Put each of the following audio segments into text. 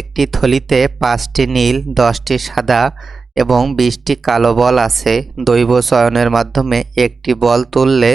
একটি থলিতে পাঁচটি নীল, দশটি সাদা এবং বিশটি কালো বল আছে। দৈব চয়নের মাধ্যমে একটি বল তুললে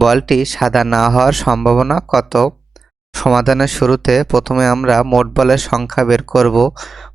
বলটি সাদা না হওয়ার সম্ভাবনা কত? সমাধানের শুরুতে প্রথমে আমরা মোট বলের সংখ্যা বের করব।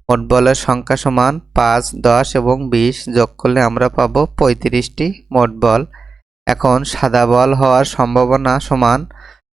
মোট বলের সংখ্যা সমান পাঁচ, দশ এবং বিশ যোগ করলে আমরা পাবো পঁয়ত্রিশটি মোট বল। এখন সাদা বল হওয়ার সম্ভাবনা সমান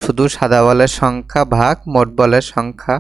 শুধু সাদা বলের সংখ্যা ভাগ মোট বলের সংখ্যা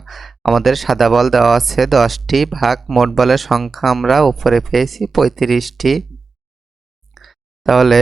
আমাদের সাদা বল দেওয়া আছে দশটি, ভাগ মোট বলের সংখ্যা আমরা উপরে পেয়েছি পঁয়ত্রিশটি। তাহলে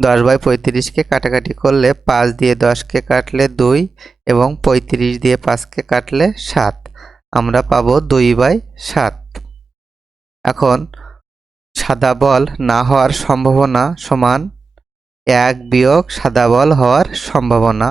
দশ বাই পঁয়ত্রিশকে কাটাকাটি করলে পাঁচ দিয়ে দশকে কাটলে দুই এবং পঁয়ত্রিশ দিয়ে পাঁচকে কাটলে সাত। আমরা পাবো দুই বাই সাত। এখন সাদা বল না হওয়ার সম্ভাবনা সমান এক বিয়োগ সাদা বল হওয়ার সম্ভাবনা।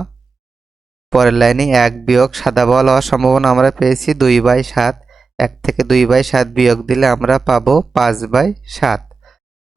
পরের লাইনে এক বিয়োগ সাদা বল হওয়ার সম্ভাবনা আমরা পেয়েছি দুই বাই সাত। এক থেকে দুই বাই সাত বিয়োগ দিলে আমরা পাবো পাঁচ বাই সাত।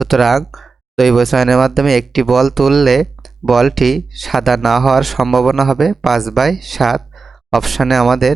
সুতরাং দৈব চয়নের মাধ্যমে একটি বল তুললে বলটি সাদা না হওয়ার সম্ভাবনা হবে পাঁচ বাই সাত। অপশানে আমাদের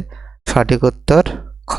সঠিক উত্তর খ।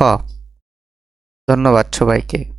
ধন্যবাদ সবাইকে।